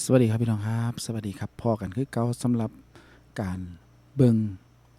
สวัสดีครับพี่น้องครับ สวัสดีครับพ่อกันคือเก่าสำหรับการเบิง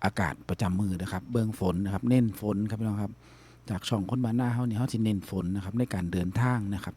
อากาศประจำมือนะครับ เบิงฝนนะครับ เน้นฝนครับพี่น้องครับ จากช่องคนบ้านหน้าเฮานี่เฮาสิเน้นฝนนะครับ ในการเดินทางนะครับ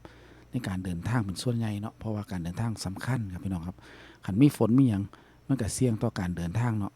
ในการเดินทางเป็นส่วนใหญ่เนาะเพราะว่าการเดินทางสำคัญครับพี่น้องครับขันมีฝนมีหยังมันก็เสี่ยงต่อการเดินทางเนาะ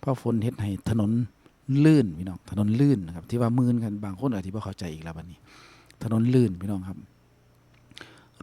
เพราะฝนเฮ็ดให้ถนนลื่นพี่น้องถนนลื่นนะครับ ที่ว่ามืนกันบางคนอาจจะบ่เข้าใจอีกแล้วบัดนี้ ถนนลื่นพี่น้องครับ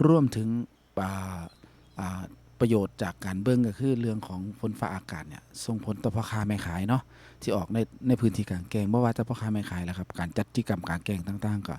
รวมถึงอ่าอ่า ประโยชน์จากการเบิ้งก็คือเรื่องของฝนฟ้าอากาศเนี่ยส่งผลต่อพ่อค้าแม่ขายเนาะที่ออกในในพื้นที่กลางแกงบ่ว่าจะพ่อค้าแม่ขายแล้วครับการจัดกิจกรรมกลางแกงต่างๆ ก็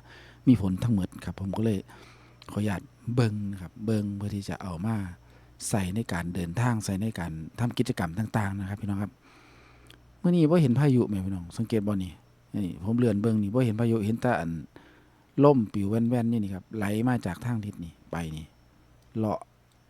มีผลทั้งหมดครับ ผมก็เลยขออนุญาตเบิ้งนะครับเบิ้งเพื่อที่จะเอามาใส่ในการเดินทางใส่ในการทำกิจกรรมต่าง ๆ นะครับ พี่น้องครับเมื่อนี้บ่เห็นพายุแม่พี่น้อง สังเกตบ่นี่นี่ผมเลื่อนเบิ้งนี่บ่เห็นพายุเห็นแต่อันล่มปิวแว่นๆนี่นี่ครับไหลมาจากทางทิศนี่ไปนี่เลาะ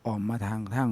ออมมาทางทาง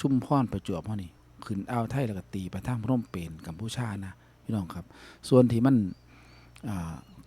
ชุมพรประจวบเฮานี่ขึ้นอ่าวไทยแล้วก็ตีไปทางพนมเปญกัมพูชานะพี่น้องครับ ส่วนที่มัน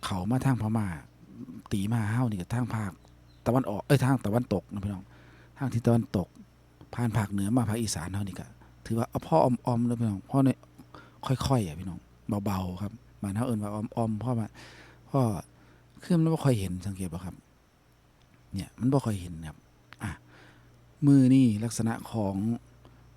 เขามาทางพม่า ตีมาเฮานี่ก็ทางภาคตะวันออกเอ้ยทางตะวันตกนะพี่น้องทางที่ตะวันตก ผ่านภาคเหนือมาภาคอีสานเฮานี่ก็ถือว่าเอาพ่อออมๆนะพี่น้องพ่อในค่อยๆอะพี่น้องเบาๆครับบ้านเฮาเอิ้นว่าออมๆพราะว่าพ่อคือมันบ่ค่อยเห็นสังเกตบ่ครับ เนี่ยมันบ่ค่อยเห็นครับ มือนี่ลักษณะของ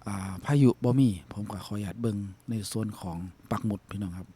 อพายุบ่มี ผมก็ขออนุญาตเบิ่งในส่วนของปักหมุดพี่น้องครับ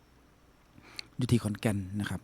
อยู่ที่ขอนแก่นนะครับ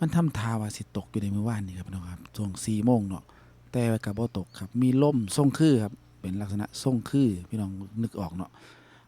มันทำทาว่าสิตกอยู่ในมือว่านนี่ครับพี่น้องครับช่วง4โมงเนาะแต่ก็บ่ตกครับ มีลมทรงคือครับ เป็นลักษณะทรงคือพี่น้องนึกออกเนาะ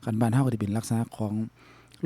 กันบ้านเฮาก็สิเป็นลักษณะของ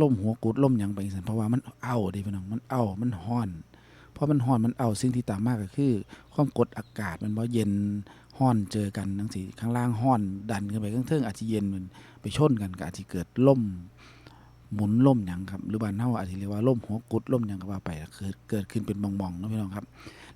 ลมหัวกุดลมหยังไปจังซั่นเพราะว่ามันเอาด้พี่น้องมันเอามันฮ้อนเพราะมันฮ้อนมันเอาสิ่งที่ตามมาก็คือ ความกดอากาศมันบ่เย็น ห้อนเจอกันทั้งสี่ข้างล่างห้อนดันขึ้นไปข้างเทิงอาจจะเย็นมันไปชนกันก็อาจจะเกิดล่มหมุนล่มหยังครับ หรือบ้านเฮาอาจจะเรียกว่าล่มหัวกุดล่มหยังก็ว่าไปเกิดเกิดขึ้นเป็นมองๆเนะพี่น้องครับ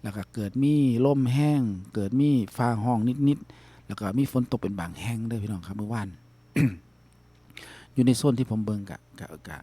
แล้วก็เกิดมีล่มแห้ง เกิดมีฟ้าห้องนิดๆแล้วก็มีฝนตกเป็นบางแห้งด้อพี่น้องครับเมื่อวานอยู่ในโซนที่ผมเบิ่งกะกะกะ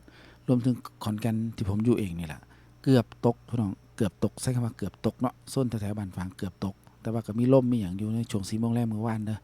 รวมถึงขอนแก่นที่ผมอยู่เองนี่แหละเกือบตกพี่น้องเกือบตกใช้คำว่าเกือบตกเนาะโซนแถวๆบ้านฟางเกือบตก แต่ว่าก็มีลมมีอย่างอยู่ในช่วงสี่โมงแรกเมื่อวานเด้อ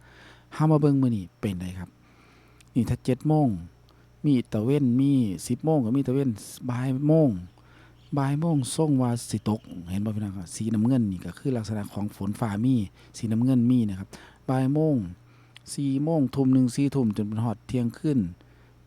เฮามาเบิ่งมื้อนี้เป็นไดครับ นี่ถ้าเจ็ดโมงมีตะเว้นมีสิบโมงก็มีตะเว้นบ่ายโมงบ่ายโมงส่งว่าสิตก เห็นบ่พี่น้องครับสีน้ำเงินนี่ก็คือลักษณะของฝนฟ้ามีสีน้ำเงินมีนะครับบ่ายโมงสี่โมงทุ่มหนึ่งสี่ทุ่มจนเป็นฮอดเที่ยงคืน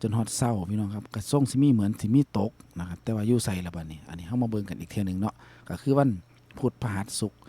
จนฮอดเช้าพี่น้องครับก็ส่งสิมีเหมือนสิมีตกนะครับแต่ว่าอยู่ใส่ละบัดนี้ อันนี้เฮามาเบิ่งกันอีกเที่ยหนึ่งเนาะก็คือวันพุธพฤหัสศุกร์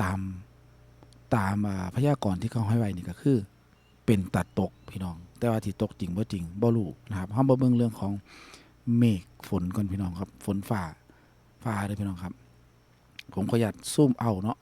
ตาม ตามพยากรณ์ที่เขาให้ไว้นี่ก็คือ เป็นตัดตกพี่น้อง แต่ว่าที่ตกจริงบ่จริงบ่รู้นะครับเฮามาเบิ่งเรื่องของเมฆฝนก่อนพี่น้องครับ ฝนฟ้าฟ้าเด้อพี่น้องครับ ผมขออนุญาตซูมเอาเนาะ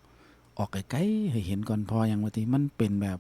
ออกไกลๆให้เห็นก่อนพออย่างว่าที่มันเป็นแบบ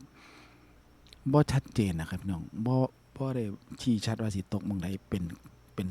บ่ชัดเจนนะครับพี่น้องบ่บ่ได้ชี้ชัดว่าสิตกหม่องใดเป็นเป็น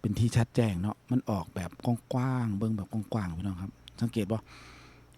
เป็นที่ชัดแจ้งเนาะมันออกแบบกว้างๆเบิ่งแบบกว้างๆพี่น้องครับ สังเกตบ่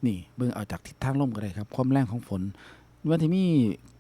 นี่เบิ่งเอาจากทิศทางลมก็ได้ครับ ความแรงของฝนวันที่มี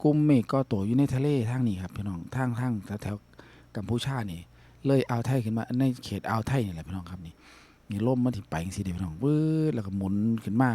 กลุ่มเมฆก่อตัวอยู่ในทะเลทางนี้ครับพี่น้องทางทางแถวกัมพูชานี่ เลยอ่าวไทยขึ้นมาในเขตอ่าวไทยนี่แหละพี่น้องครับนี่นี่ลมมันที่ไปจังซี่เด้อพี่น้องวืดแล้วก็หมุนขึ้นมา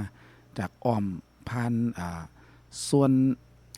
จากอ้อมผ่านอ่าส่วน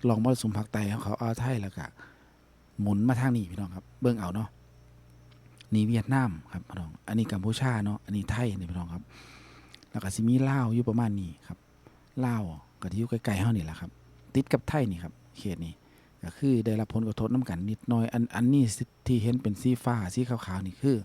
รองมรสุมภาคใต้ของเขาอ่าวไทยแล้วก็หมุนมาทางนี้พี่น้องครับ เบิ่งเอาเนาะนี่เวียดนามครับพี่น้อง อันนี้กัมพูชาเนาะอันนี้ไทยนี่พี่น้องครับ แล้วก็สิมีลาวอยู่ประมาณนี้ครับลาวก็ที่อยู่ใกล้ๆเฮานี่แหละครับ ติดกับไทยนี่ครับเขตนี้ก็คือได้รับผลกระทบน้ำกันนิดหน่อย อันอันนี้ที่เห็นเป็นสีฟ้าสีขาวๆนี่คือ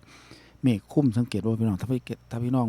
เมฆคลุมสังเกตว่าพี่น้องถ้าพี่ถ้าพี่น้อง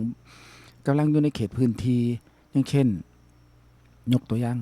กำลังอยู่ในเขตพื้นที่อย่างเช่น ยกตัวอย่าง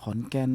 ขอนแก่น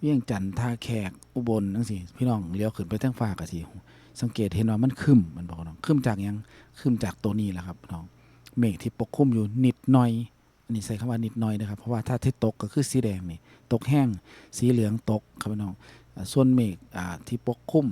เวียงจันทน์ท่าแขกอุบลจังซี่พี่น้องเลี้ยวขึ้นไปทางฟ้าก็สิสังเกตเห็นว่ามันครึ้มมันบอกน้องครึ้มจากยังครึ้มจากตัวนี้แหละครับน้อง เมฆที่ปกคลุมอยู่นิดหน่อย อันนี้ใส่คำว่านิดหน่อยนะครับ เพราะว่าถ้าที่ตกก็คือสีแดงนี่ตกแห้ง สีเหลืองตกครับพี่น้อง ส่วนเมฆที่ปกคลุม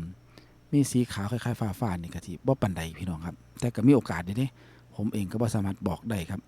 มีสีขาวคล้ายๆฟ้าฟ้าๆนี่ก็ที่บ่ปันใดพี่น้องครับ แต่ก็มีโอกาสเด้เด้ผมเองก็บ่สามารถบอกได้ครับ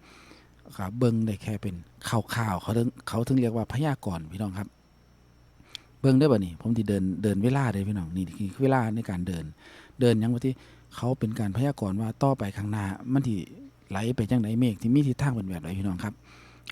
ครับเบิ่งได้แค่เป็นข่าวๆเขาถึงเขาถึงเรียกว่าพยากรณ์พี่น้องครับ เบิ่งได้บ่นี่ผมที่เดินเดินเวลาเด้พี่น้องนี่คือเวลาในการเดิน เดินยังว่าที่เขาเป็นการพยากรณ์ว่าต่อไปข้างหน้ามันที่ ไหลไปจังไดเมฆที่มีทิศทางเป็นแบบไหนพี่น้องครับ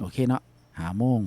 โอเคเนาะหาโมง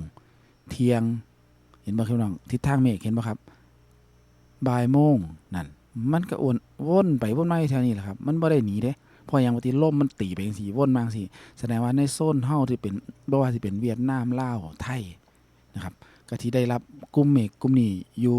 เที่ยง เห็นบ่ครับพี่น้องทิศทางเมฆเห็นบ่ครับบ่ายโมงนั่นมันก็วนวนไปวนมาแถวนี้แหละครับ มันบ่ได้หนีเด้เพออย่างว่าที่ลมมันตีไปจังซี่วนมาจังซี่แสดงว่าในโซนเฮาที่เป็นบ่ว่าสิเป็นเวียดนามลาวไทยนะครับก็ที่ได้รับกลุ่มเมฆกลุ่มนี้อยู่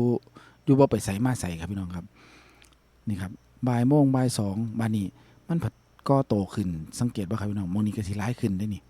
อยู่บ่ไปไสมาไสครับพี่น้องครับ นี่ครับบ่ายโมงบ่ายสองบานนี้มันผัด ก่อโตขึ้นสังเกตว่าครับพี่น้องมองนี้ก็สิร้ายขึ้นได้นี่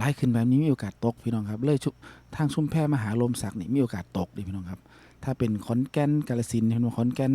ร้ายขึ้นแบบนี้มีโอกาสตกพี่น้องครับ เลยชุทางชุมแพมหาลมศักดิ์นี่มีโอกาสตกดิพี่น้องครับ ถ้าเป็นขอนแก่นกาฬสินธุ์เห็นว่าขอนแก่น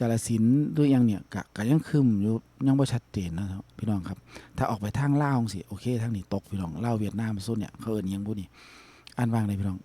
กาฬสินหรือยังเนี่ยกะกะยังคึมอยู่ยังบ่ชัดเจนนะครับพี่น้องครับ ถ้าออกไปทางล่าวจังสิโอเคทางนี้ตกพี่น้องล่าวเวียดนามโซนเนี่ยเขาเอิ้นอิหยังบุนี่อ่านว่างเลยพี่น้อง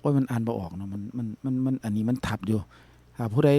โอ้ยมันอ่านบ่ออกเนาะมันมันมันมันอันนี้มันทับอยู่ถ้าผู้ใด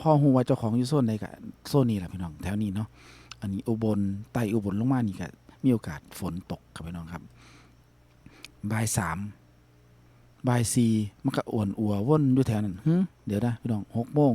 พ่อฮู้ว่าเจ้าของอยู่โซนใดก็โซนนี้แหละพี่น้องแถวนี้เนาะอันนี้อุบลไต่อุบลลงมานี่ก็มีโอกาสฝนตกครับพี่น้องครับบ่ายสามบ่ายสี่มันก็อ่วนอัวว่นอยู่แถวนั้นเดี๋ยวนะพี่น้องหกโมง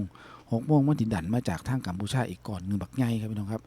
หกโมงมันติดดันมาจากทางกัมพูชาอีกก่อนเงินบักใหญ่ครับพี่น้องครับ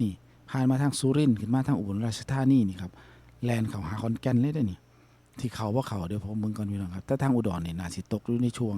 นี่ผ่านมาทางสุรินทร์ขึ้นมาทางอุบลราชธานีนี่ครับแลนเขาหาคอนแกนเลยได้นี่ ที่เขาว่าเขาเดี๋ยวผมเบิ่งก่อนพี่น้องครับ แต่ทางอุดรเนี่ยนาสิตกอยู่ในช่วง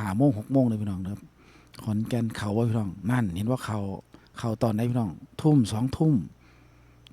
หาโมงหกโมงเลยพี่น้องครับขอนแก่นเขาว่าพี่น้อง นั่น เห็นว่าเขาเขาตอนไหนพี่น้อง ทุ่มสองทุ่ม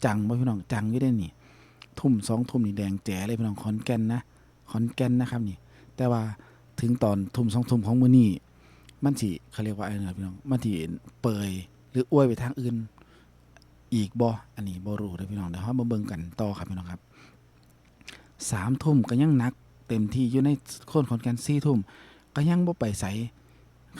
จังว่าพี่น้องจังอยู่ได้นี่ ทุ่มสองทุ่มนี่แดงแจ๋เลยพี่น้องขอนแก่นนะขอนแก่นนะครับนี่ แต่ว่าถึงตอนทุ่มสองทุ่มของมื้อนี้มันสิเขาเรียกว่าอะไรนะพี่น้องมันสิเปยหรืออ้วยไปทางอื่น อีกบ่อันนี้บ่รู้เด้อพี่น้องเดี๋ยวเรามาเบิ่งกันต่อครับพี่น้องครับสามทุ่มก็ยังนัก เต็มที่อยู่ในโคนขอนแก่นสี่ทุ่ม ก็ยังบ่ไปใส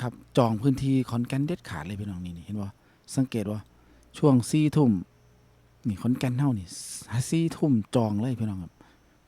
ครับจองพื้นที่ขอนแก่นเด็ดขาดเลยพี่น้องนี่นี่เห็นบ่สังเกตว่าช่วงสี่ทุ่มนี่ขอนแก่นเฮานี่สี่ทุ่มจองเลยพี่น้องครับ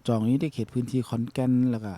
จองนี้ได้เขตพื้นที่ขอนแก่นแล้วก็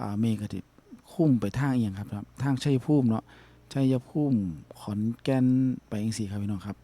อ่าเมกะติคุ้มไปทางเอียงครับครับ ทางชัยภูมิเนาะชัยภูมิขอนแก่นไปจังซี่ครับพี่น้องครับ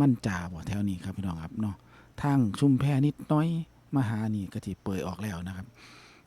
มั่นจ่าบ่แถวนี้ครับพี่น้องครับเนาะทางชุมแพนิดน้อยมหานี่ก็สิเปิดออกแล้วนะครับ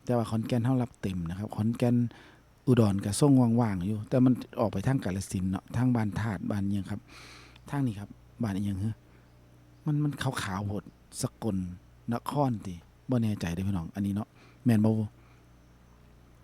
แต่ว่าขอนแก่นเฮารับเต็มนะครับขอนแก่น อุดรกับส่งว่างๆอยู่ แต่มันออกไปทางกาฬสินเนาะทางบ้านธาตุบ้านยังครับทางนี้ครับบ้านยังเฮ้มันมันขาวๆโหดสกลนครติบ่แน่ใจเด้พี่น้อง อันนี้เนาะแมนบ่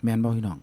แมนบ่พี่น้อง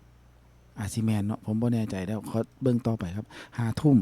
อาจสิแมนเนาะผมบ่แน่ใจแล้วขอเบิ่งต่อไปครับหาทุ่ม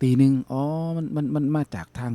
ตีหนึ่งอ๋อมันมันมันมาจากทาง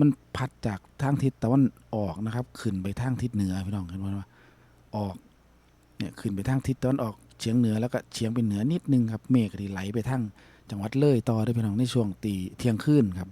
มันพัดจากทางทิศตะวันออกนะครับ ขึ้นไปทางทิศเหนือพี่น้องเห็นบ่ว่าออกเนี่ยขึ้นไปทางทิศตะวันออก เฉียงเหนือแล้วก็เฉียงไปเหนือนิดนึงครับ เมฆก็ที่ไหลไปทางจังหวัดเลยต่อได้พี่น้องในช่วงตีเที่ยงคืนครับ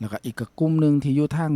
แล้วก็อีกกลุ่มหนึ่งที่อยู่ทาง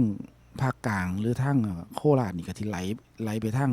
ภาคกลางหรือทางโคราชนี่ก็ที่ไหลไหลไปทาง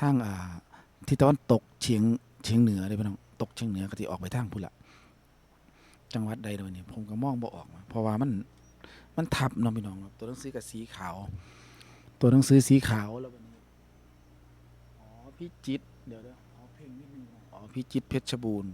ทางอ่าทิศตะวันตกเฉียงเฉียงเหนือได้พี่น้องตกเฉียงเหนือก็ที่ออกไปทางพุ่นละจังหวัดใดเดี๋ยนี้ผมก็มองบ่ออกเพราะว่ามันมันทับเนาะพี่น้องครับตัวหนังสือกับสีขาว ตัวหนังสือสีขาวแล้ววันนี้อ๋อพี่จิตเดี๋ยวเดี๋ยว พี่จิตเพชรบูรณ์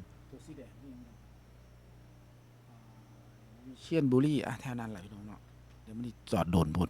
เชียนบุรีอะแถวนั้นแหละพี่น้องเนาะเดี๋ยวมันจอดโดนบด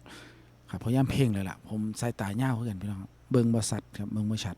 ครับพยายามเพลงเลยล่ะ ผมสายตาเน่าเพื่อกันพี่น้องเบิ่งบ่สัดครับเบิ่งบ่ชัด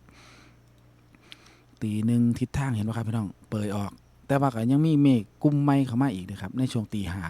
ตีหนึ่งทิศทางเห็นไหมครับพี่น้องเปิดออก แต่ว่าก็ยังมีเมฆกลุ่มไม้เข้ามาอีกนะครับ ในช่วงตีหา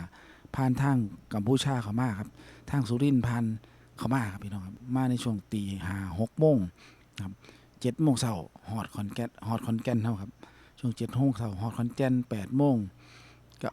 ผ่านทางกัมพูชาเข้ามาครับ ทางสุรินทร์ผ่านเข้ามาครับพี่น้องครับมาในช่วงตีหาหกโมงครับ เจ็ดโมงเช้าฮอดขอนแกนฮอดขอนแกนเท่าครับ ช่วงเจ็ดโมงเช้าฮอดขอนแกนแปดโมงก็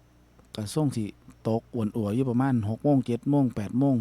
ก็ส่งสิตกอวนอัวอยู่ประมาณหกโมงเจ็ดโมงแปดโมง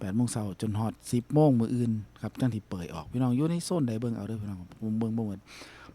แปดโมงเช้าจนฮอดสิบโมงมืออื่นครับจังที่เปิดออกพี่น้องอยู่ในโซนใดเบิ่งเอาเด้อพี่น้องผมเบิ่งบ่หมด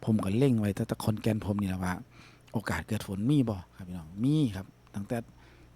ผมก็เล็งไว้แต่แต่ขอนแกนผมนี่แหละว่า โอกาสเกิดฝนมีบ่ครับพี่น้องมีครับตั้งแต่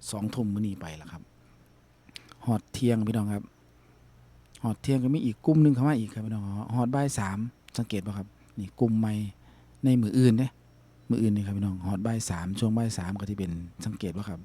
สองทุ่มมื้อนี้ไปแล้วครับฮอดเที่ยงพี่น้องครับ อดเที่ยงก็มีอีกกลุ่มหนึ่งเข้ามาอีกครับพี่น้องหอดบ่ายสามสังเกตป่ะครับนี่กลุ่มใหม่ในมืออื่นเนี่ยมืออื่นนี่ครับพี่น้องหอดบ่ายสามช่วงบ่ายสามก็ที่เป็นสังเกตว่าครับ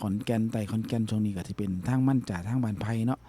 ขอนแก่นไต่ขอนแก่นช่วงนี้ก็ที่เป็นทางมั่นจ่าทางบานไพเนาะ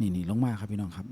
นี่นี่ลงมาครับพี่น้องครับ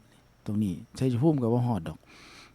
ตรงนี้ใช้พุ่มกับว่าหอดดอก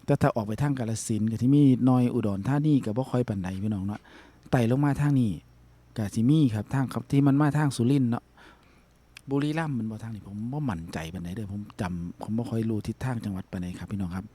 แต่ถ้าออกไปทางกาฬสินก็ที่มีนอยอุดรท่านี่กับว่าคอยปันใดพี่น้องเนาะไต่ลงมาทางนี้กาซิมีครับทางครับที่มันมาทางสุรินเนาะ บุรีรัมย์มันบ่ทางนี้ผมบ่มั่นใจปานใดเด้อผมจำผมบ่ค่อยรู้ทิศทางจังหวัดปานใดครับพี่น้องครับ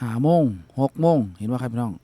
ห้าโมงหกโมงเห็นว่าครับพี่น้อง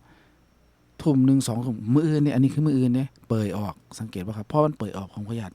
ทุ่มหนึ่งสองทุ่มมืออื่นเนี่ยอันนี้คือมืออื่นเนี่ยเปิดออกสังเกตว่าครับเพราะมันเปิดออกของขยัน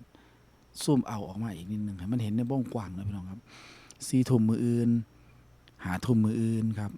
ซูมเอาออกมาอีกนิดนึงให้มันเห็นในบ้องกว้างนะพี่น้องครับสี่ทุ่มมืออื่นหาทุ่มมืออื่นครับ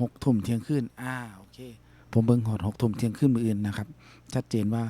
หกทุ่มเที่ยงคืนอ่าโอเค ผมเบิ่งหอดหกทุ่มเที่ยงคืนมืออื่นนะครับ ชัดเจนว่า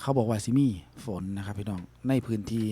เขาบอกว่าสิมีฝนนะครับพี่น้องในพื้นที่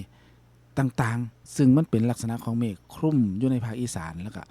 ต่างๆ ซึ่งมันเป็นลักษณะของเมฆคลุมอยู่ในภาคอีสานแล้วก็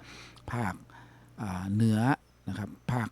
ภาคเหนือนะครับภาค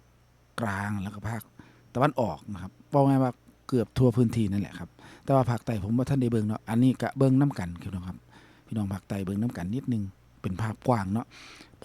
กลางแล้วก็ภาคตะวันออกนะครับบอกไงายว่าเกือบทั่วพื้นที่นั่นแหละครับ แต่ว่าภาคใต้ผมว่าท่านได้เบิ่งเนาะอันนี้ก็เบิ่งน้กันครับพี่น้องครับ พี่น้องภาคใต้เบิ่งน้กันนิดนึงเป็นภาพกว้างเนาะ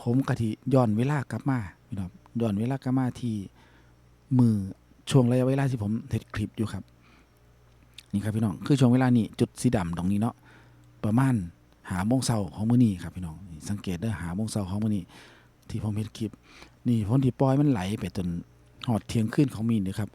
ผมกะทิย้อนเวลากลับมาพี่น้องย้อนเวลากลับมาที่มือช่วงระยะเวลาที่ผมเฮ็ดคลิปอยู่ครับ นี่ครับพี่น้องคือช่วงเวลานี้จุดสีดำตรงนี้เนาะประมาณหาโมงเช้าของมื้อนี้ครับพี่น้องสังเกตเด้อหาโมงเช้าของมื้อนี้ที่ผมเฮ็ดคลิป นี่ฝนที่ปล่อยมันไหลไปจนหอดเทียงคืนของมีนเลยครับ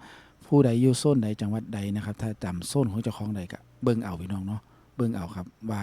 ผู้ใดอยู่โซนใดจังหวัดใดนะครับ ถ้าจำโซนของเจ้าของใดก็เบิ่งเอาพี่น้องเนาะเบิ่งเอาครับว่า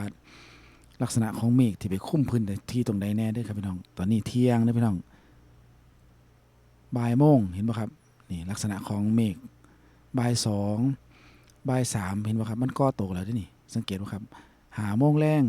ลักษณะของเมฆที่ไปคุ้มพื้นที่ตรงใดแน่ด้อครับพี่น้อง ตอนนี้เที่ยงนะพี่น้องบ่ายโมงเห็นป่ะครับนี่ลักษณะของเมฆบ่ายสอง บ่ายสามเห็นป่ะครับ มันก็ตกแล้วเด้อนี่ สังเกตว่าครับหาโมงแรง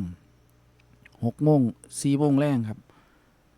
หกโมงสี่โมงแรงครับ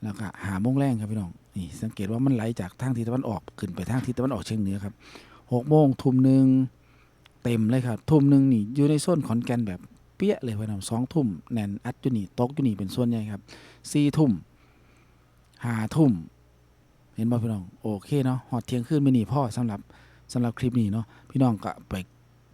แล้วก็หาโมงแรงครับพี่น้องนี่สังเกตว่ามันไหลจากทางทิศตะวันออกขึ้นไปทางทิศตะวันออกเฉียงเหนือครับหกโมงทุ่มหนึ่งเต็มเลยครับทุ่มหนึ่งนี่อยู่ในโซนขอนแก่นแบบเปี้ยเลยพี่น้องสองทุ่มแน่นอัดอยู่นี่ตกอยู่นี่เป็นส่วนใหญ่ครับสี่ทุ่มห้าทุ่มเห็นบ่พี่น้องโอเคเนาะหอดเที่ยงคืนไม่หนีพ่อสำหรับสำหรับคลิปนี้เนาะพี่น้องก็ไป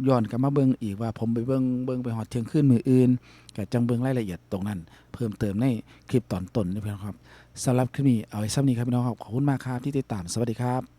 ย้อนกลับมาเบิ่งอีกว่าผมไปเบิ่งเบิ่งไปหอดเที่ยงคืนมืออื่นก็จังเบิ่งรายละเอียดตรงนั้น เพิ่มเติมในคลิปตอนต้นนะพี่น้องครับสำหรับคลิปนี้เอาไว้ซ้ำนี้ครับพี่น้องครับขอบคุณมากครับที่ติดตามสวัสดีครับ